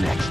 next.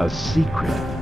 A secret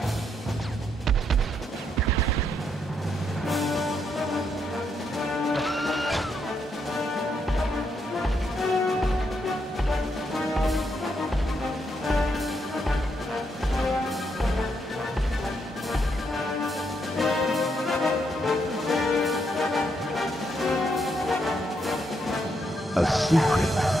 A secret.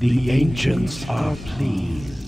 The ancients are pleased.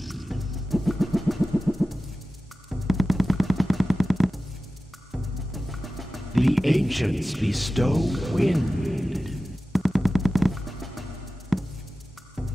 Ancients bestow wind.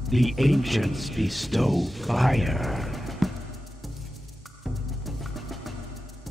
The ancients bestow fire.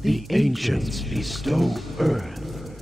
The ancients bestow earth.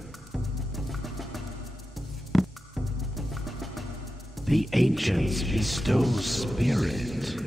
The ancients bestow spirit.